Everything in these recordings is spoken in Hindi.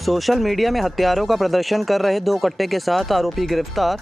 सोशल मीडिया में हथियारों का प्रदर्शन कर रहे दो कट्टे के साथ आरोपी गिरफ़्तार।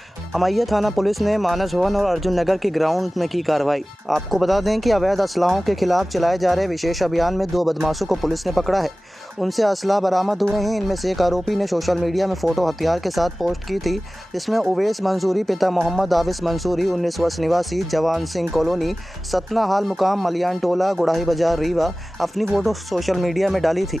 अमैया थाना पुलिस ने मानस भवन और अर्जुन नगर के ग्राउंड में की कार्रवाई। आपको बता दें कि अवैध असलाहों के खिलाफ चलाए जा रहे विशेष अभियान में दो बदमाशों को पुलिस ने पकड़ा है। उनसे असलाह बरामद हुए हैं। इनमें से एक आरोपी ने सोशल मीडिया में फ़ोटो हथियार के साथ पोस्ट की थी, जिसमें उवैस मंसूरी, पिता मोहम्मद आविस मंसूरी, उन्नीस वर्ष निवासी जवान सिंह कॉलोनी, सतना हाल मुकाम मलियान टोला गुड़ाही बाज़ार, रीवा, अपनी फ़ोटो सोशल मीडिया में डाली थी,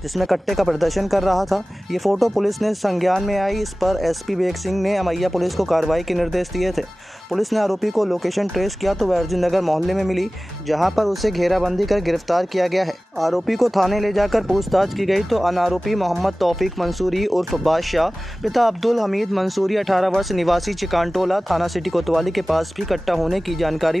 जिसमें कट्टे का प्रदर्शन कर रहा था। ये फ़ोटो पुलिस ने संज्ञान में आई। इस पर एसपी बेग सिंह ने अमैया पुलिस को कार्रवाई के निर्देश दिए थे। पुलिस ने आरोपी को लोकेशन ट्रेस किया तो वह अर्जुन नगर मोहल्ले में मिली, जहाँ पर उसे घेराबंदी कर गिरफ़्तार किया गया है। आरोपी को थाने ले जाकर पूछताछ की गई तो अनारोपी मोहम्मद तौफीक मंसूरी उर्फ़ बादशाह, पिता अब्दुल हमीद मंसूरी 18 वर्ष, निवासी चिकानटोला थाना सिटी कोतवाली के पास भी कट्टा होने की जानकारी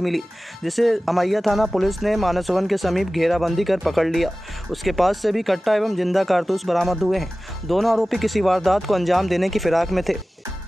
मिली, जिसे अमैया थाना पुलिस ने मानसवन के समीप घेराबंदी कर पकड़ लिया। उसके पास से भी कट्टा एवं ज़िंदा कारतूस बरामद हुए हैं। दोनों आरोपी किसी वारदात को अंजाम देने की फिराक में थे।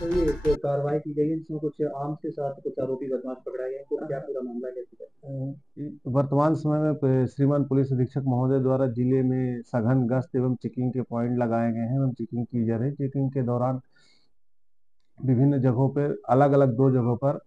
तो ये कार्रवाई की गई जिसमें कुछ आर्म्स के साथ कुछ आरोपी बदमाश पकड़ाए गए तो क्या पूरा मामला कैसे वर्तमान समय में श्रीमान पुलिस अधीक्षक महोदय द्वारा ज़िले में सघन गश्त एवं चेकिंग के पॉइंट लगाए गए हैं एवं चेकिंग की जा रही है। चेकिंग के दौरान विभिन्न जगहों पर अलग अलग दो जगहों पर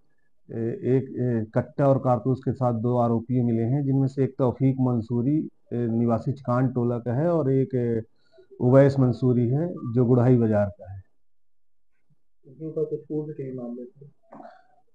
एक कट्टा और कारतूस के साथ दो आरोपी मिले हैं जिनमें से एक तौफीक मंसूरी निवासी चिकान टोला का है और एक उवैस मंसूरी है जो गुड़ाई बाज़ार का है। पूर्व के मामले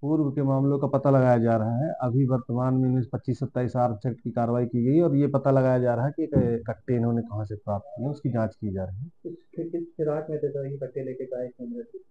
पूर्व के मामलों का पता लगाया जा रहा है। अभी वर्तमान में पच्चीस सत्ताईस आर्म्स एक्ट की कार्रवाई की गई और ये पता लगाया जा रहा है कि कट्टे इन्होंने कहाँ से प्राप्त किए उसकी जाँच की जा रही है। फिराक में कट्टे लेके थे।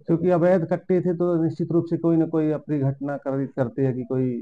क्योंकि अवैध कट्टे थे तो निश्चित रूप से कोई ना कोई अपनी घटना कर, करते है कि कोई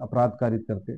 अपराध कारित करते।